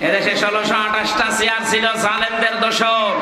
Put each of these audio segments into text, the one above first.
এদেশে ষোলোশো আঠাশটা চেয়ার ছিল সালেমদের দোষর।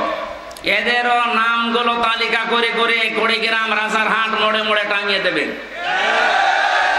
এদেরও নামগুলো তালিকা করে করে কুড়িগ্রাম রাজার হাট মোড়ে মোড়ে টাঙিয়ে দেবেন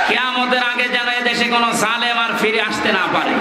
কেয়ামতের আগে যেন এদেশে কোনো সালেম আর ফিরে আসতে না পারে।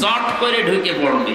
চট করে ঢুকে পড়বে।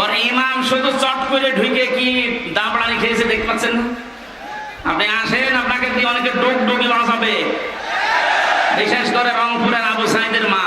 ওর ইমাম শুধু চট করে ঢুকে কি দাবড়ানি খেয়েছে দেখতে পাচ্ছেন আপনি আসেন, আপনাকে দিয়ে অনেকে ডুক ডোকে বাঁচাবে বিশেষ করে রংপুরের আবু সাইদের মা।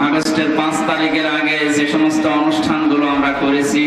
আগস্টের পাঁচ তারিখের আগে যে সমস্ত অনুষ্ঠানগুলো আমরা করেছি,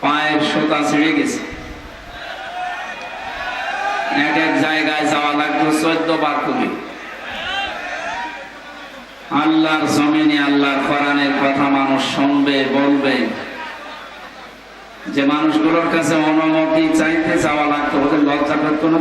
পায়ের সুতা ছিঁড়ে গেছে। এক এক জায়গায় যাওয়া লাগতো চোদ্দ বার করে। আল্লাহর জমিনে, আল্লাহর কোরআনের কথা মানুষ শুনবে, বলবে। যে মানুষগুলোর কাছে অনুমতি চাইতে যাওয়া লাগতো, ওদের লজ্জা করতো না।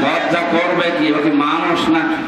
লজ্জা করবে কি? ওকে মানুষ নাকি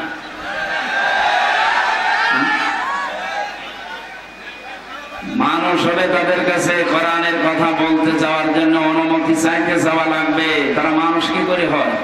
মানুষ হলে তাদের কাছে কোরআনের কথা বলতে যাওয়ার জন্য অনুমতি চাইতে যাওয়া লাগবে। তারা মানুষ কি করে হয়?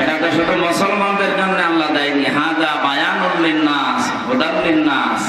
এটা তো শুধু মুসলমানদের জন্য আল্লাহ দেয়নি। হাজা বায়ানুল্লিন নাস হুদাল্লিন নাস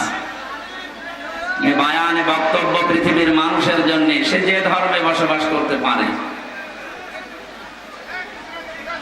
এ বায়ানে বক্তব্য পৃথিবীর মানুষের জন্য। সে যে ধর্মে বসবাস করতে পারে।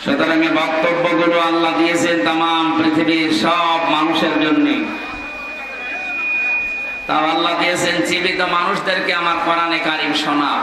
সুতরাং বক্তব্যগুলো আল্লাহ দিয়েছেন তাম, পৃথিবীর সব মানুষের জন্য। তাও আল্লাহ দিয়েছেন, জীবিত মানুষদেরকে আমার কোরআনে কারিম শোনা।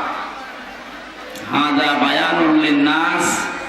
হাজা বায়ানুল্লিন নাস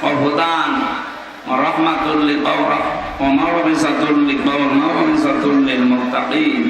ও হুদান ও রহমাতুল্লিল বাওরা ও মাওয়াবিসাতুল্লিল বাওরা মাওয়াবিসাতুল্লিল মুত্তাকিন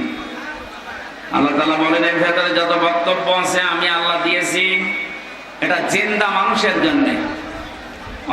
আল্লাহ তাআলা বলেন, এর ভেতরে যত বক্তব্য আছে আমি আল্লাহ দিয়েছি, এটা জিন্দা মানুষের জন্য।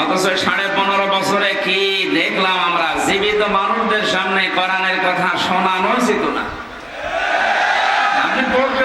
অথচ সাড়ে পনেরো বছরে কি দেখলাম আমরা, জীবিত মানুষদের সামনে কোরআনের কথা শোনানো উচিত না।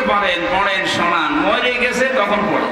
পারেন, পড়েন, শোনান। মরে গেছে, তখন পড়ে।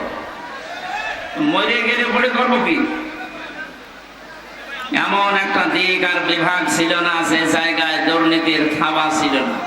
মরে গেলে পড়ে করব কি? এমন একটা দিক আর বিভাগ ছিল না যে জায়গায় দুর্নীতির থাবা ছিল না।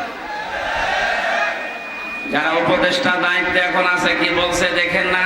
যারা উপদেষ্টা দায়িত্বে এখন আছে, কি বলছে দেখেন না?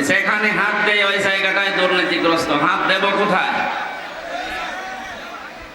যেখানে হাত দেয়, ওই জায়গাটায় দুর্নীতিগ্রস্ত। হাত দেব কোথায়?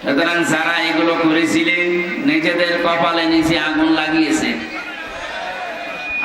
সুতরাং যারা এগুলো করেছিলেন, নিজেদের কপালে নিচে আগুন লাগিয়েছে।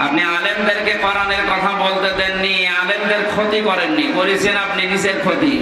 আপনি আলেমদেরকে কোরআনের কথা বলতে দেননি, আলেমদের ক্ষতি করেননি, করেছেন আপনি নিজের ক্ষতি।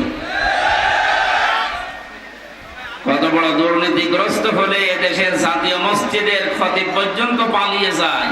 কত বড় দুর্নীতিগ্রস্ত হলে এদেশের জাতীয় মসজিদের ক্ষতি পর্যন্ত পালিয়ে যায়।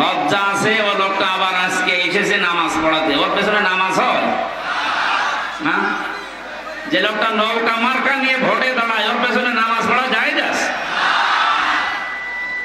লজ্জা আছে, ও লোকটা আবার আজকে এসেছে নামাজ পড়াতে। ওর পেছনে নামাজ হয়? না? যে লোকটা নৌকা মার্কা নিয়ে ভোটে দাঁড়ায়, ওর পেছনে নামাজ পড়া যায় যাস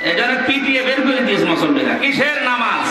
এই জন্য পিটিয়ে বের করে মুসল্লিরা। কিসের নামাজ?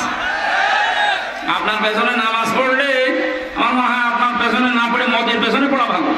আপনার পেছনে নামাজ পড়লে আমার আপনার পেছনে না পড়ে পেছনে পড়া ভালো।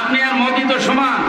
আপনি আর মোদি তো সমান।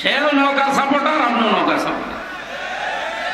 সেও নৌকার সাপোর্টার নৌকার সাপোর্টার।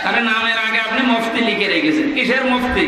তাহলে নামের আগে আপনি মুফতি লিখে রেখেছেন। কিসের মুফতি?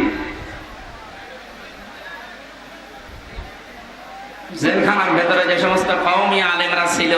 জেলখানার ভেতরে যে সমস্ত কওমি আলেমরা ছিল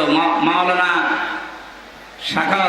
মাওলানা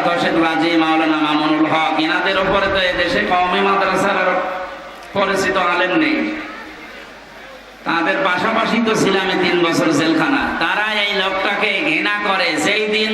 হোসেন রাজি মাওলানা মামুনুল হক তো এদেশে কওমি মাদ্রাসার পরিচিত নেই। তাদের পাশাপাশি তো ছিলাম তিন বছর জেলখানা। তারা এই লোকটাকে ঘৃণা করে। সেই দিন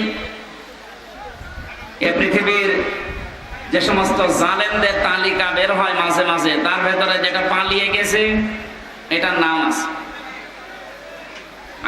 এ পৃথিবীর যে সমস্ত জালেমদের তালিকা বের হয় মাঝে মাঝে, তার ভেতরে যেটা পালিয়ে গেছে, এটার নাম আছে।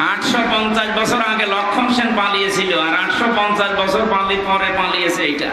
আটশো পঞ্চাশ বছর আগে লক্ষণ সেন পালিয়েছিল আর আটশো পঞ্চাশ বছর পালি পরে পালিয়েছে এইটা।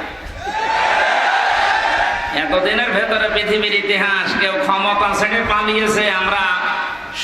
এতদিনের ভেতরে পৃথিবীর ইতিহাস, কেউ ক্ষমতা ছেড়ে পালিয়েছে, আমরা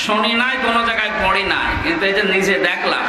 শুনি নাই, কোনো জায়গায় পড়ি নাই, কিন্তু এই যে নিজে দেখলাম।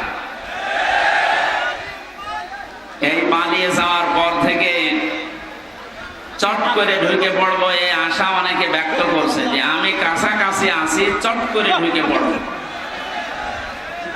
এই পালিয়ে যাওয়ার পর থেকে চট করে ঢুকে পড়ব এই আশা অনেকে ব্যক্ত করছে যে আমি কাছাকাছি আছি, চট করে ঢুকে পড়ব।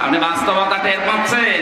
আপনি বাস্তবতা টের পাচ্ছেন।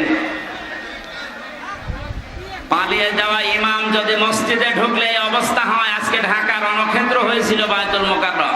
পালিয়ে যাওয়া ইমাম যদি মসজিদে ঢুকলে অবস্থা হয়, আজকে ঢাকা রণক্ষেত্র হয়েছিল বায়তুল মোকাররম।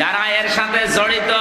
যারা এর সাথে জড়িত,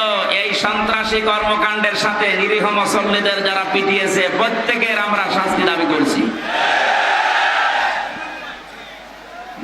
এই সন্ত্রাসী কর্মকাণ্ডের সাথে নিরীহ মুসল্লিদের যারা পিটিয়েছে, প্রত্যেকের আমরা শাস্তি দাবি করছি।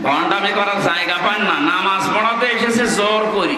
ভণ্ডামি করার জায়গা পান না, নামাজ পড়াতে এসেছে, জোর করি।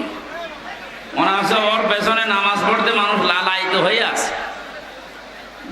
মনে ওর পেছনে নামাজ পড়তে মানুষ লালায়িত হয়ে আছে।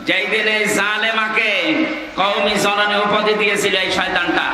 যেই দিন এই জালেমাকে কৌমি জননী উপাধি দিয়েছিল এই শয়তানটা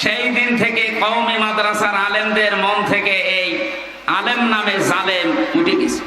সেই দিন থেকে কৌমি মাদ্রাসার আলেমদের মন থেকে এই আলেম নামে জালেম উঠে গেছে।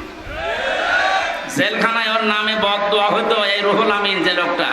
জেলখানায় ওর নামে বদুয়া হতো এই রুহুল আমিন যে লোকটা।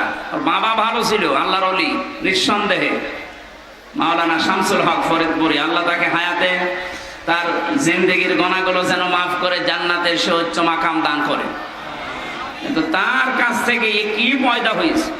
বাবা ভালো ছিল, আল্লাহর অলি নিঃসন্দেহে। মাওলানা শামসুল হক ফরিদপুরি, আল্লাহ তাকে হায়াতে তার জিন্দগির গণাগুলো যেন মাফ করে জান্নাতের সুউচ্চ মাকাম দান করে। কিন্তু তার কাছ থেকে কি পয়দা হয়েছে?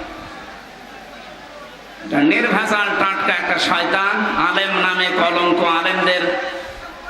নির্ভেজাল টাটকা একটা শয়তান, আলেম নামে কলঙ্ক আলেমদের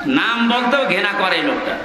নাম বলতেও করে লোকটা।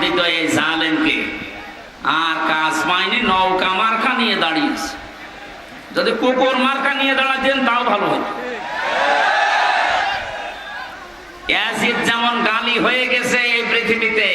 দিত এই জালেমকে। আর কাজ পায়নি, নৌকা মার্কা নিয়ে দাঁড়িয়েছে। যদি কুকুর মার্কা নিয়ে দাঁড়াতেন, তাও ভালো হতো। পৃথিবীতে।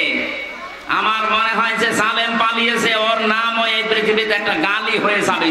আমার মনে হয় যে সালেম পালিয়েছে, ওর নামও এই পৃথিবীতে একটা গালি হয়ে যাবে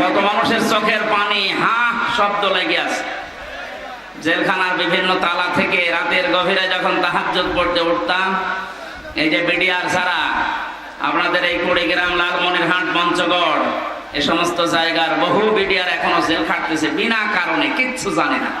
কত মানুষের চোখের পানি, হা, শব্দ লেগে আছে। জেলখানার বিভিন্ন তালা থেকে রাতের গভীরে যখন তাহাজ্জুদ পড়তে উঠতাম, এই যে বিডিআর ছাড়া আপনাদের এই কুড়িগ্রাম লালমনিরহাট পঞ্চগড় এ সমস্ত জায়গার বহু বিডিআর এখনও জেল খাটতেছে, বিনা কারণে, কিচ্ছু জানে না।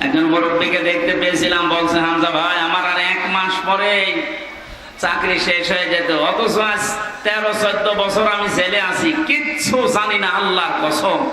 একজন মুরব্বীকে দেখতে পেয়েছিলাম, বলছে, হামজা ভাই, আমার আর এক মাস পরে চাকরি শেষ হয়ে যেত। অথচ আজ তেরো, চোদ্দ বছর আমি ছেলে আছি। কিচ্ছু জানি না, আল্লাহর কসম।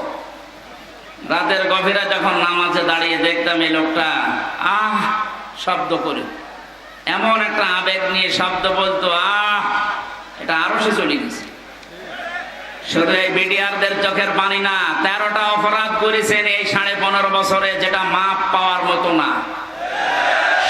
রাতের গভীরা যখন নামাজে দাঁড়িয়ে দেখতাম এই লোকটা, আহ! শব্দ করে। এমন একটা আবেগ নিয়ে শব্দ বলতো, আহ! এটা আরও সে চলে গেছে। শুধু এই বিডিআরদের চোখের পানি না, তেরোটা অপরাধ করেছেন এই সাড়ে পনেরো বছরে, যেটা মাপ পাওয়ার মতো না।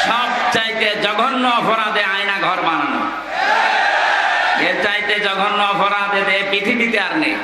সব চাইতে জঘন্য অপরাধে আয়না ঘর বানানো। এর চাইতে জঘন্য অপরাধে দে পৃথিবীতে আর নেই।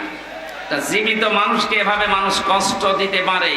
তা জীবিত মানুষকে এভাবে মানুষ কষ্ট দিতে পারে?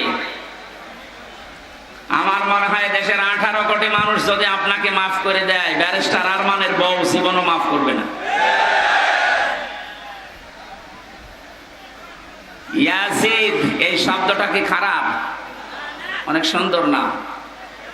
আমার মনে হয় দেশের আঠারো কোটি মানুষ যদি আপনাকে মাফ করে দেয়, ব্যারিস্টার আরমানের বউ জীবনও মাফ করবে না। ইয়াজিদ, এই শব্দটা কি খারাপ? অনেক সুন্দর না।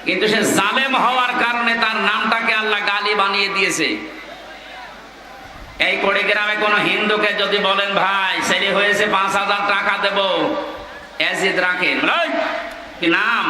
কিন্তু সে জালেম হওয়ার কারণে তার নামটাকে আল্লাহ গালি বানিয়ে দিয়েছে। এই কুড়িগ্রামে কোন হিন্দুকে যদি বলেন, ভাই ছেলে হয়েছে, পাঁচ হাজার টাকা দেব। অ্যাজিদ রাখেন। কি নাম?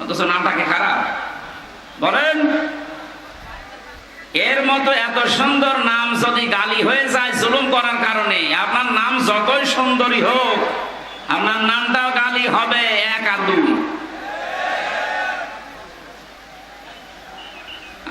অথচ নামটাকে খারাপ? বলেন এর মতো এত সুন্দর নাম যদি গালি হয়ে যায় জুলুম করার কারণে, আপনার নাম যতই সুন্দরী হোক, আপনার নামটাও গালি হবে এক আর দুই।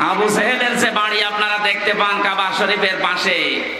আবু সাহেবের যে বাড়ি আপনারা দেখতে পান কাবা শরীফের পাশে,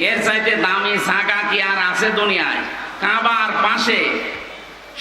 এর চাইতে দামি সাগা কি আর আছে দুনিয়ায়? কাবার পাশে।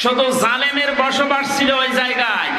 শুধু জালেমের বসবাস ছিল ওই জায়গায়।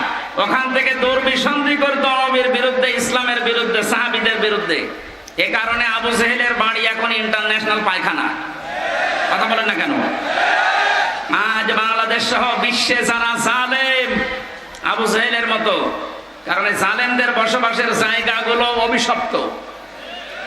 ওখান থেকে দুর্বিসন্ধি করত নবীর বিরুদ্ধে, ইসলামের বিরুদ্ধে, সাহাবিদের বিরুদ্ধে। এ কারণে আবু সেহেলের বাড়ি এখন ইন্টারন্যাশনাল পায়খানা। কথা বলেন না কেন? আজ বাংলাদেশ সহ বিশ্বে যারা জালেম, আবু সেহেলের মতো, কারণ জালেমদের বসবাসের জায়গাগুলো অভিশপ্ত।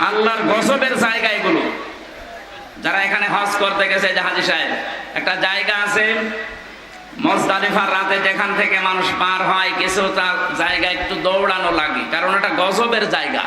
আল্লাহর গজবের জায়গা এগুলো। যারা এখানে হজ করতে গেছে জাহাজি সাহেব, একটা জায়গা আছে মোজদালিফার রাতে যেখান থেকে মানুষ পার হয়, কিছু তার জায়গা একটু দৌড়ানো লাগে। কারণ এটা গজবের জায়গা।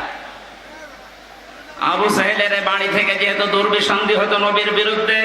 আবু সাহেলের বাড়ি থেকে যেহেতু দুর্বিসন্ধি হতো নবীর বিরুদ্ধে,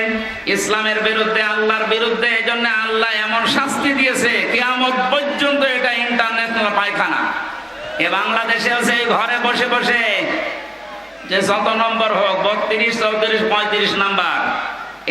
ইসলামের বিরুদ্ধে, আল্লাহর বিরুদ্ধে এই জন্য আল্লাহ এমন শাস্তি দিয়েছে, কিয়ামত পর্যন্ত এটা ইন্টারন্যাশনাল পায়খানা। এ বাংলাদেশে আছে ঘরে বসে বসে যে যত নম্বর হোক, বত্রিশ, চৌত্রিশ, পঁয়ত্রিশ নাম্বার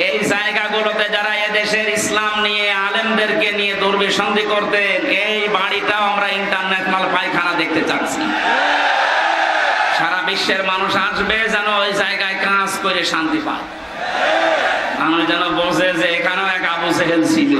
এই জায়গাগুলোতে যারা এদেশের ইসলাম নিয়ে, আলেমদেরকে নিয়ে দুর্বিসন্ধি করতেন, এই বাড়িটাও আমরা ইন্টারন্যাশনাল পায়খানা দেখতে চাচ্ছি। সারা বিশ্বের মানুষ আসবে যেন ওই জায়গায় কাজ করে শান্তি পায়। মানুষ যেন বোঝে যে এখানেও এক আবু সেহেল ছিল।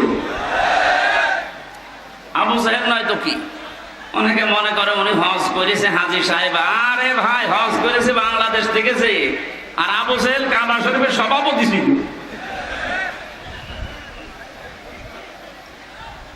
আবু সাহেব নয় তো কি? অনেকে মনে করে উনি হজ করেছে হাজি সাহেব। আরে ভাই, হজ করেছে বাংলাদেশ থেকেছে। আর আবু সাহেব কাবা শরীফের সভাপতি ছিল।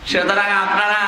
সুতরাং আপনারা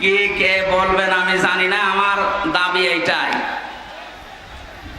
কে কে বলবেন আমি জানি না, আমার দাবি এইটাই।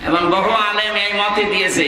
এবং বহু আলেম এই মতে দিয়েছে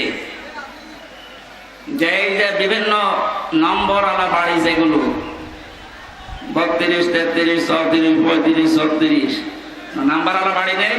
যে এই যে বিভিন্ন নম্বর আলা বাড়ি যেগুলো, বত্রিশ, তেত্রিশ, চৌত্রিশ, পঁয়ত্রিশ, ছত্রিশ, নাম্বার আলা বাড়ি নেই?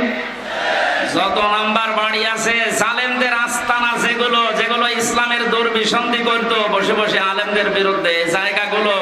যত নাম্বার বাড়ি আছে, জালেমদের আস্তানা যেগুলো যেগুলো ইসলামের দুর্বিসন্ধি করতো, বসে বসে আলেমদের বিরুদ্ধে জায়গাগুলো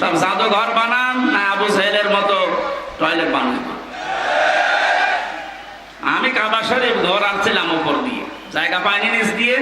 সব জাদুঘর বানান না আবু সাহেলের মতো টয়লেট বানান আমি কাবা শরীফ ঘর আসছিলাম উপর দিয়ে। জায়গা পাইনি নিচ দিয়ে।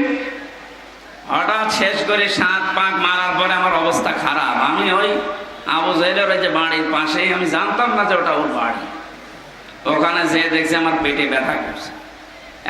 হঠাৎ শেষ করে সাত পাক মারার পরে আমার অবস্থা খারাপ। আমি ওই আবু জাহেলের ওই যে বাড়ির পাশেই, আমি জানতাম না যে ওটা ওর বাড়ি। ওখানে যেয়ে দেখছি আমার পেটে ব্যথা করছে।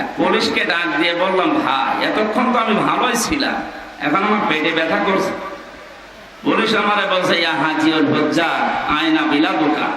এক পুলিশকে ডাক দিয়ে বললাম ভাই এতক্ষণ তো আমি ভালোই ছিলাম, এখন আমার পেটে ব্যথা করছে। পুলিশ আমারে বলছে, ইয়া হাজি ওর ভজ্জা আয়না বিলা বোকা।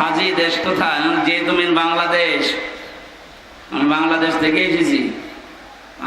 হাজি, দেশ কোথায়? যে তুমি বাংলাদেশ। আমি বাংলাদেশ থেকে এসেছি।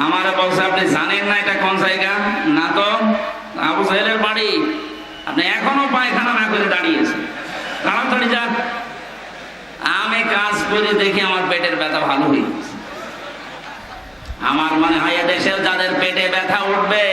আমার বলছে, আপনি জানেন না এটা কোন জায়গা? না তো, আবু সাহেলের বাড়ি। আপনি এখনও পায়খানা না করে দাঁড়িয়েছেন তাড়াতাড়ি যান। আমি কাজ করে দেখি আমার পেটের ব্যথা ভালো হয়ে আমার মনে হয় দেশের যাদের পেটে ব্যথা উঠবে,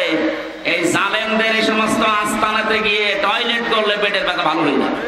এই জালেমদের এই সমস্ত আস্তানাতে গিয়ে টয়লেট করলে পেটের ব্যথা ভালো হয়ে যাবে।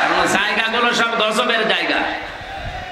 কারণ জায়গাগুলো সব দশবের জায়গা।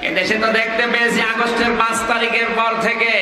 এদেশে তো দেখতে পেয়েছি, আগস্টের পাঁচ তারিখের পর থেকে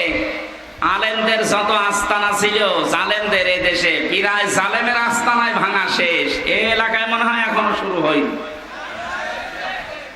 আলেমদের যত আস্তানা ছিল, জালেমদের এই দেশে প্রায় জালেমের আস্তানায় ভাঙা শেষ। এই এলাকায় মনে হয় এখনও শুরু হয়নি।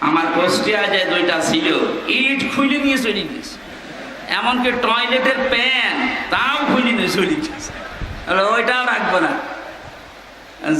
আমার কোষ্টিয়ায় যে দুইটা ছিল, ইট খুলে নিয়ে চলে গেছে এমনকি টয়লেটের প্যান তাও খুলে নিয়ে চলে ওইটাও রাখব না।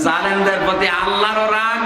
জালেমদের প্রতি আল্লাহরও রাগ,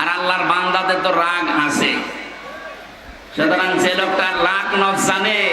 আর আল্লাহর বান্দাদের তো রাগ আছে। সুতরাং যে লোকটার লাখ লজ্জা নেই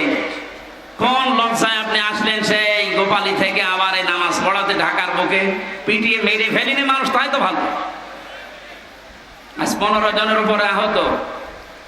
কোন লজ্জায় আপনি আসলেন সেই গোপালি থেকে আবার এই নামাজ পড়াতে ঢাকার বুকে পিটিয়ে মেরে ফেলিনি? মানুষ তাই তো ভালো। আজ পনেরো জনের উপরে আহত।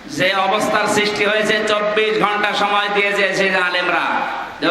যে অবস্থার সৃষ্টি হয়েছে, চব্বিশ ঘণ্টা সময় দিয়েছে সেই আলেমরা।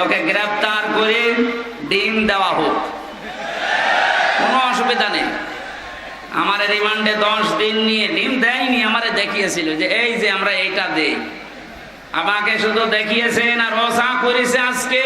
ওকে গ্রেপ্তার করে ডিম দেওয়া হোক। কোনো অসুবিধা নেই। আমার রিমান্ডে দশ দিন নিয়ে ডিম দেয়নি, আমারে দেখিয়েছিল যে এই যে আমরা এইটা দেই। আমাকে শুধু দেখিয়েছেন আর যা করেছে আজকে।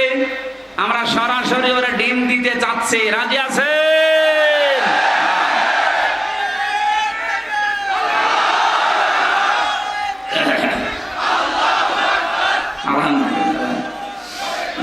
আমরা সরাসরি ওরা ডিম দিতে চাচ্ছি। রাজি আছে আলহামদুলিল্লাহ।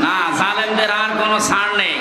না জালেমদের আর কোনো ছাড় নেই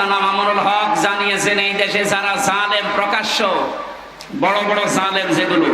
মাওলানা মামুনুল হক জানিয়েছেন, এই দেশে যারা জালেম প্রকাশ্য, বড় বড় জালেম যেগুলো,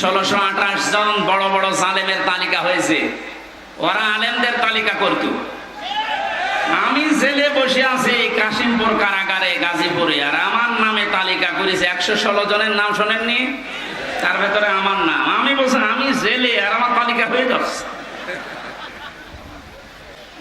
ষোলোশো আঠাশ জন বড় বড় জালেমের তালিকা হয়েছে। ওরা আলেমদের তালিকা করত। আমি জেলে বসে আছি কাশিমপুর কারাগারে, গাজীপুরে, আর আমার নামে তালিকা করেছে। একশো ষোলো জনের নাম শোনেননি? তার ভেতরে আমার নাম। আমি বলছি, আমি জেলে, আর আমার তালিকা হয়ে যাচ্ছে।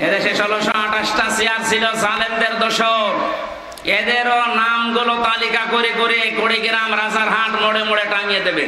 এদেশে ষোলোশো আঠাশটা চেয়ার ছিল, জালেমদের দশক এদেরও নামগুলো তালিকা করে করে কুড়িগ্রাম রাজার হাট মোড়ে মোড়ে টাঙিয়ে দেবে।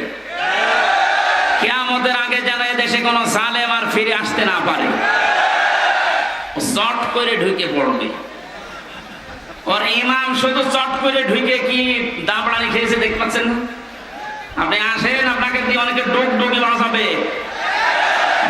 কেয়ামতের আগে যেন এদেশে কোনো জালেম আর ফিরে আসতে না পারে। চট করে ঢুকে পড়বে। ওর ইমাম শুধু চট করে ঢুকে কি দাবড়ানি খেয়েছে দেখতে পাচ্ছেন? আপনি আসেন, আপনাকে দিয়ে অনেকে ডুক ডুকি বাঁচাবে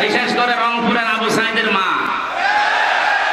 বিশেষ করে রংপুরের আবু সাইদের মা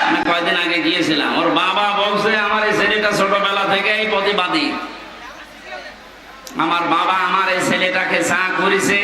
আমি কয়দিন আগে গিয়েছিলাম ওর বাবা বলছে আমার এই ছেলেটা ছোটবেলা থেকেই প্রতিবাদী। আমার বাবা আমার এই ছেলেটাকে চা করেছে,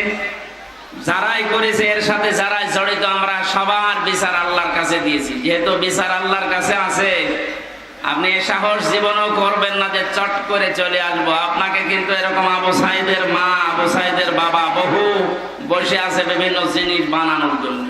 যারাই করেছে, এর সাথে যারাই জড়িত, আমরা সবার বিচার আল্লাহর কাছে দিয়েছি। যেহেতু বিচার আল্লাহর কাছে আছে, আপনি সাহস জীবনও করবেন না যে চট করে চলে আসব। আপনাকে কিন্তু এরকম আবু সাইদের মা, আবু সাইদের বাবা বহু বসে আছে বিভিন্ন জিনিস বানানোর জন্য।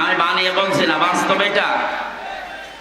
আমি বানিয়ে বলছি না, বাস্তব এটা।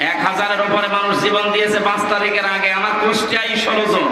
এক হাজারের উপরে মানুষ জীবন দিয়েছে পাঁচ তারিখের আগে। আমার কুষ্টিয়াই ষোলো জন,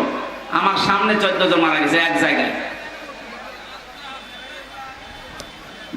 আমার সামনে চোদ্দ জন মারা গেছে এক জায়গায়।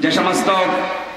যে সমস্ত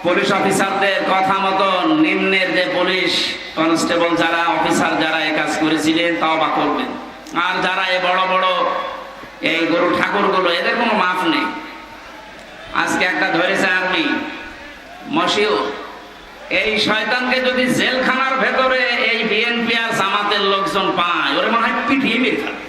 পুলিশ অফিসারদের কথা মতো নিম্নের যে পুলিশ কনস্টেবল যারা, অফিসার যারা এ কাজ করেছিলেন তাও বা করবেন। আর যারা এই বড় বড় এই গরু ঠাকুরগুলো, এদের কোনো মাফ নেই। আজকে একটা ধরেছে আর্মি মশিও এই শয়তানকে যদি জেলখানার ভেতরে এই বিএনপি আর জামাতের লোকজন পায়, ওরে মনে হয় মেরে ফেলে।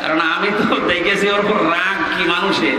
কারণ আমি তো দেখেছি ওর উপর রাগ কি মানুষের।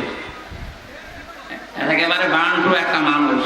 একেবারে বান্টু একটা মানুষ।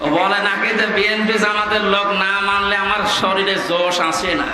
ও বলে নাকি যে বিএনপি জামাতের লোক না মানলে আমার শরীরে জোশ আসে না।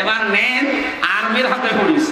এবার নেন, আর্মির হাতে পুলিশ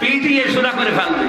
পিটিয়ে সুরা করে ফেলবে।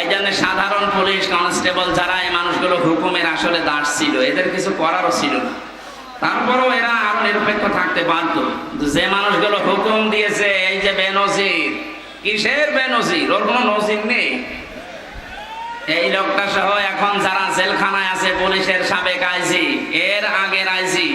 এই জন্য সাধারণ পুলিশ কনস্টেবল যারা এই মানুষগুলো হুকুমের আসলে দাস ছিল, এদের কিছু করারও ছিল না। তারপরেও এরা আরও নিরপেক্ষ থাকতে বাধ্য। যে মানুষগুলো হুকুম দিয়েছে, এই যে বেনজির, কিসের বেনজির? ওর কোনো নজির নেই। এই লোকটা সহ এখন যারা জেলখানায় আছে, পুলিশের সাবেক আইসি এর আগের আইসি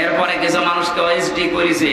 এরপরে কিছু মানুষকে ওএসডি করেছে,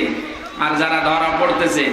আর যারা ধরা পড়তেছে,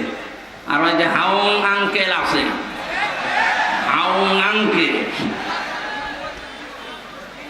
আর ওই যে হাউং আঙ্কেল আছে। হাউং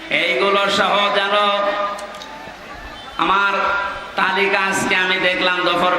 এইগুলো সহ যেন আমার তালিকা আজকে আমি দেখলাম দুপুর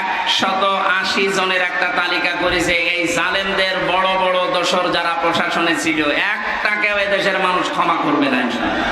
একশত আশি জনের একটা তালিকা করেছে। এই জালেমদের বড় বড় দোসর যারা প্রশাসনে ছিল, একটাকেও দেশের মানুষ ক্ষমা করবে না ইনশাআল্লাহ।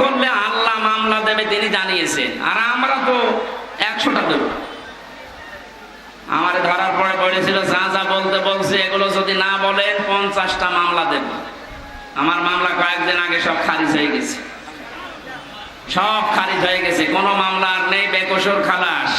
করলে আল্লাহ মামলা দেবে তিনি জানিয়েছেন। আর আমরা তো একশোটা দেব। আমার ধরার পরে পড়েছিল যা যা বলতে বলছে, এগুলো যদি না বলেন পঞ্চাশটা মামলা দেব। আমার মামলা কয়েকদিন আগে সব খারিজ হয়ে গেছে। সব খারিজ হয়ে গেছে। কোনো মামলা আর নেই, বেকসুর খালাস।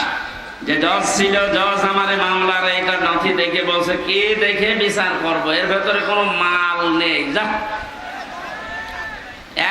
যে জজ ছিল, জজ আমার মামলার এইটা নথি দেখে বলছে, কে দেখে বিচার করব? এর ভেতরে কোনো মাল নেই। যা,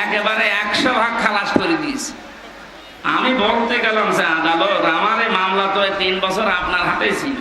একেবারে একশো ভাগ খালাস করে দিয়েছে। আমি বলতে গেলাম যে আদালত, আমার এই মামলা তো তিন বছর আপনার হাতে ছিল।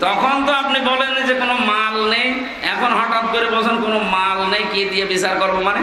তখন তো আপনি বলেন যে কোনো মাল নেই। এখন হঠাৎ করে বলছেন, কোনো মাল নেই, কি দিয়ে বিচার করব মানে?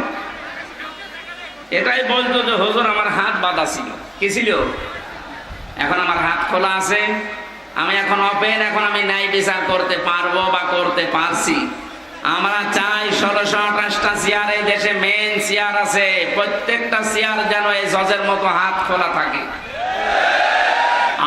এটাই বলতো যে, হুজুর, আমার হাত বাঁধা ছিল। কি ছিল? এখন আমার হাত খোলা আছে। আমি এখন ওপেন এখন আমি ন্যায় বিচার করতে পারব বা করতে পারছি। আমরা চাই ষোলোশো আঠাশটা চেয়ার এই দেশে মেন চেয়ার আছে। প্রত্যেকটা চেয়ার যেন এই জজের মতো হাত খোলা থাকে।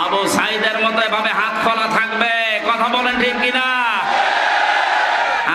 আবু সাইদের মতো এভাবে হাত খোলা থাকবে। কথা বলেন ঠিক কিনা?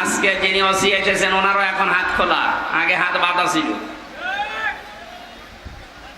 আজকে যিনি ওসি এসেছেন, ওনারও এখন হাত খোলা। আগে হাত বাঁধা ছিল।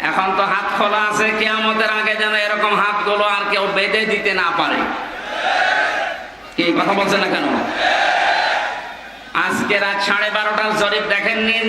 এখন তো হাত খোলা আছে, কেয়ামতের আগে যেন এরকম হাতগুলো আর কেউ বেঁধে দিতে না পারে। কি, কথা বলছে না কেন? আজকে রাত সাড়ে বারোটার জরিপ দেখেননি।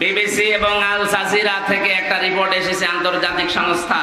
বিবিসি এবং আল জাজিরা থেকে একটা রিপোর্ট এসেছে আন্তর্জাতিক সংস্থা।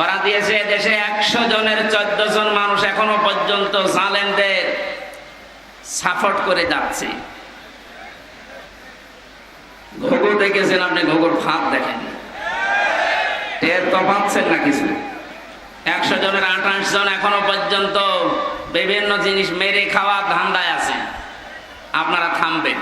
ওরা দিয়েছে দেশে একশো জনের চোদ্দ জন মানুষ এখনও পর্যন্ত জালেমদের সাপোর্ট করে যাচ্ছে। ঘুঘু দেখেছেন আপনি? ঘুঘুর ফাঁদ দেখেন। টের তো পাচ্ছেন না কিছু। একশো জনের আঠাশ জন এখনও পর্যন্ত বিভিন্ন জিনিস মেরে খাওয়া ধান্দায় আছে। আপনারা থামবেন।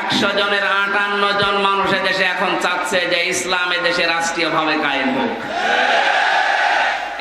একশো জনের আটান্ন জন মানুষ দেশে এখন চাচ্ছে যে ইসলাম দেশে রাষ্ট্রীয় ভাবে কায়েম হোক।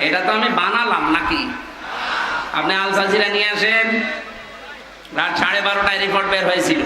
এটা তো আমি বানালাম নাকি? আপনি আল জাজিরা নিয়ে আসেন, রাত সাড়ে বারোটায় রিপোর্ট বের হয়েছিল।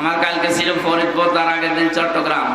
আমার কালকে ছিল ফরিদপুর, তার আগের দিন চট্টগ্রাম।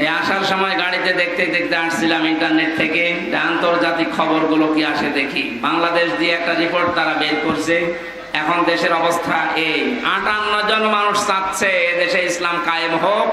এই আসার সময় গাড়িতে দেখতে দেখতে আসছিলাম ইন্টারনেট থেকে। আন্তর্জাতিক খবরগুলো কি আসে দেখি। বাংলাদেশ দিয়ে একটা রিপোর্ট তারা বের করছে। এখন দেশের অবস্থা এই। আটান্ন জন মানুষ চাচ্ছে দেশে ইসলাম কায়েম হোক।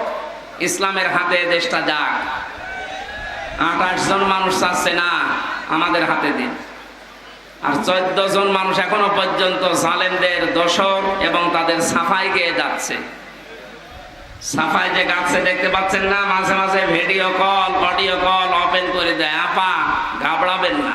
ইসলামের হাতে দেশটা যাক। আঠাশ জন মানুষ চাচ্ছে না, আমাদের হাতে দিন। আর চোদ্দ জন মানুষ এখনও পর্যন্ত জালেমদের দোষর এবং তাদের সাফাই গিয়ে যাচ্ছে। সাফাই যে গাছে দেখতে পাচ্ছেন না, মাঝে মাঝে video call audio call open করে দেয়। আপা, ঘাবড়াবেন না।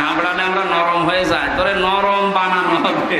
ঘাবড়ালে আমরা নরম হয়ে যায় তোরে নরম বানানো হবে।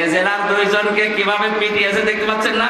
এ জেলার দুইজনকে কীভাবে পিটিয়েছে দেখতে পাচ্ছেন না?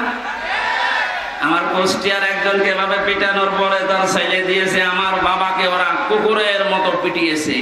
আমার কুষ্টিয়ার একজনকে এভাবে পিটানোর পরে তার ছেলে দিয়েছে, আমার বাবাকে ওরা কুকুরের মতো পিটিয়েছে।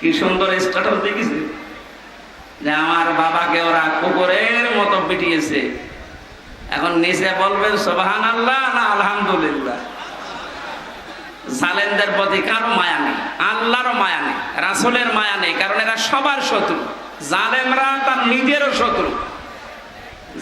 কি সুন্দর স্ট্যাটাস দেখেছে যে আমার বাবাকে ওরা কুকুরের মতো পিটিয়েছে। এখন নিচে বলবেন সোবাহান আল্লাহ না আলহামদুলিল্লাহ। জালেনদের প্রতি কারও মায়া নেই আল্লাহরও মায়া নেই, রাসুলের মায়া নেই, কারণ এরা সবার শত্রু। জালেমরা তার নিজেরও শত্রু।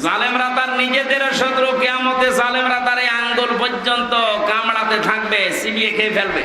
জালেমরা তার নিজেদেরও শত্রু। কেয়ামতে জালেমরা তার এই আঙ্গুল পর্যন্ত কামড়াতে থাকবে, চিবিয়ে খেয়ে ফেলবে।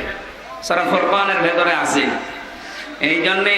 সারা ফরকানের ভেতরে আছে। এই জন্যে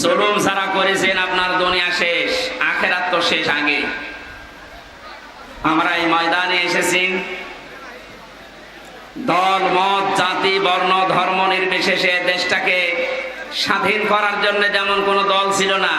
জুলুম যারা করেছেন, আপনার দুনিয়া শেষ, আখেরাত তো শেষ আগে। আমরা এই ময়দানে এসেছি। দল, মত, জাতি, বর্ণ, ধর্ম নির্বিশেষে দেশটাকে স্বাধীন করার জন্য যেমন কোনো দল ছিল না,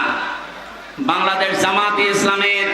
বাংলাদেশ জামাত ইসলামের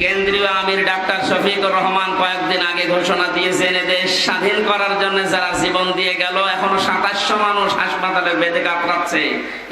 কেন্দ্রীয় আমির ডাক্তার শফিকুর রহমান কয়েকদিন আগে ঘোষণা দিয়েছেন এ দেশ স্বাধীন করার জন্য যারা জীবন দিয়ে গেল, এখনও সাতাশশো মানুষ হাসপাতালে বেঁধে কাতরাচ্ছে।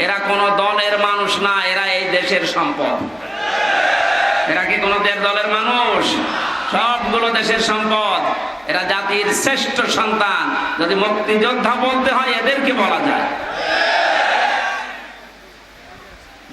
এরা কোনো দলের মানুষ না, এরা এই দেশের সম্পদ। এরা কি কোনো দেড় দলের মানুষ? সবগুলো দেশের সম্পদ। এরা জাতির শ্রেষ্ঠ সন্তান। যদি মুক্তিযোদ্ধা বলতে হয় এদেরকে বলা যায়?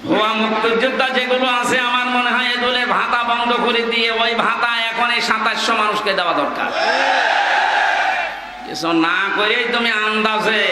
ভুয়া মুক্তিযোদ্ধা যেগুলো আছে, আমার মনে হয় এগুলো ভাতা বন্ধ করে দিয়ে ওই ভাতা এখন এই সাতাশশো মানুষকে দেওয়া দরকার। কিছু না করেই তুমি আন্দাজে